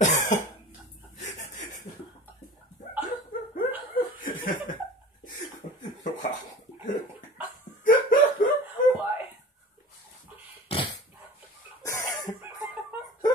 wow. Why?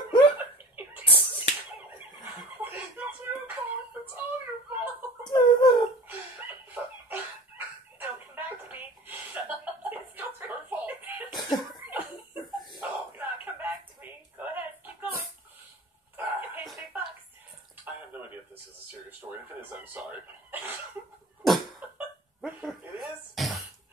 Don't come back to me. It's not Her fault. Oh, Not come back to me. Go ahead. Keep going. Get paid big bucks. I have no idea if this is a serious story. If it is, I'm sorry. it is?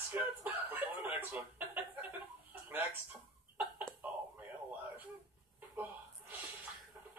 Skip. We're going to the next one. Next. Oh, man alive. Oh.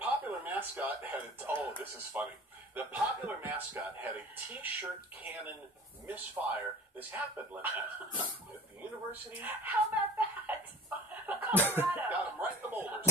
Popular mascot had a. Oh, this is funny. The popular mascot had a T-shirt cannon misfire. This happened, Lynette, at the university. How about that? Colorado. Got him right in the boulders.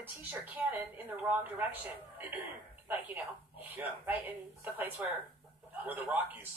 The T-shirt cannon in the wrong direction, like you know, Yeah, right in the place where. we're the Rockies.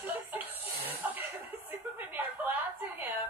the souvenir blasted him,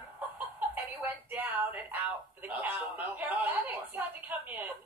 and he went down and out for the Not count. so Paramedics had to come in.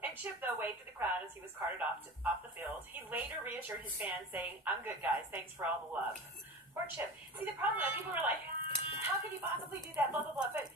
And Chip, though, waved to the crowd as he was carted off, to, off the field. He later reassured his fans, saying, I'm good, guys. Thanks for all the love. Poor Chip. See, the problem is people were like, how could he possibly do that, blah, blah, blah. But